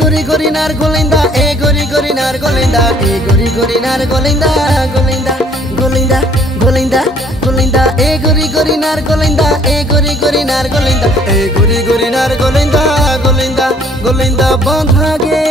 गोरी नार गोलिंदा ए गोरी गोरी नार गोलिंदा ए गोरी गोरी नार गोलिंदा गोलिंदा गोलिंदा गोलिंदा गोलिंदा ए गोरी गोरी नार गोलिंदा ए गोरी गोरी नार गोलिंदा ए गोरी गोरी नार गोलिंदा गोलिंदा गोलिंदा बांधा गे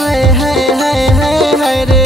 हाय हाय हाय हाय हाय रे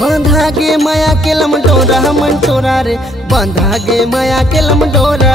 बांधा गे माया के लमडोरा मंटोरा रे बांधा गे माया के लमडोरा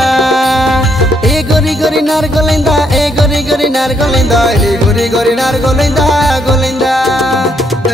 गोरी गोरी नार गोलिंदा ए गोरी गोरी नार गोलिंदा ए गोरी गोरी नार गोलिंदा गोलिंदा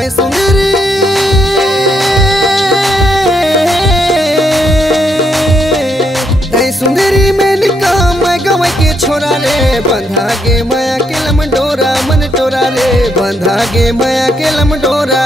ए सुंदरी। ए सुंदरी में निका मैं गवे के छोरा रे, बंधा गे माया के लमडोरा मन टोरा रे, बंधा गे माया के लमडोरा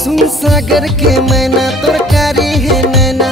सुन सागर के मैना तरकारी है नैना।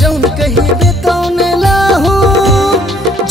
जौन कही बेतौन लाहो,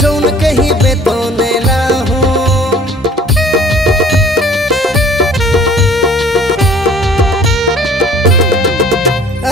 जौन कही बेतौन लाहो।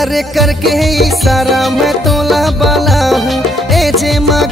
अरे करके इशारा मैं तोला बाला हूँ। ए जे माँ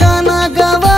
गवा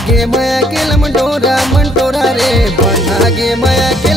बंधा के माया के लमडोरा मंटोरा रे बंधा के माया के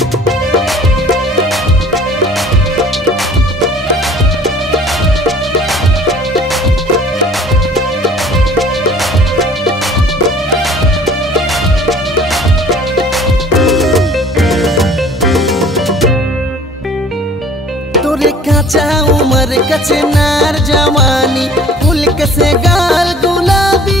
तोरे काचा उमर कचनार जवानी। फूल कसे गाल गुलाबी,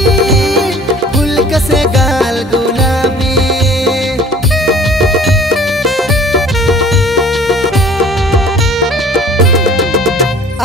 फूल कसे गाल गुलाबी।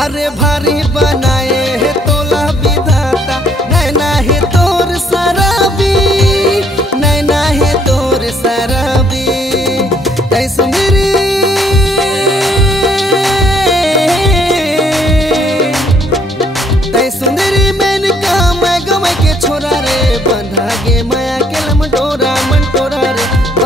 अरे भारी बनाए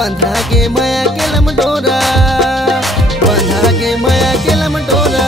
बंधा के माया के लमडोरा बंधा के माया के लमडोरा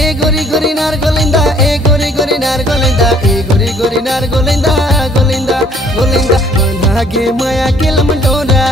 ए गोरी गोरी नार गोलिंदा ए गोरी गोरी नार गोलिंदा ए गोरी गोरी नार गोलिंदा गोलिंदा गोलिंदा बंधा के माया के लमडोरा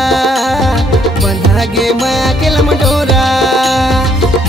बंधा के माया के लमडोरा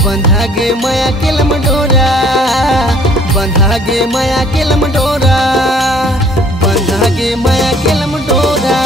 बंधा के माया के लमडोरा बंधा के माया के लमडोरा बंधा के माया के लमडोरा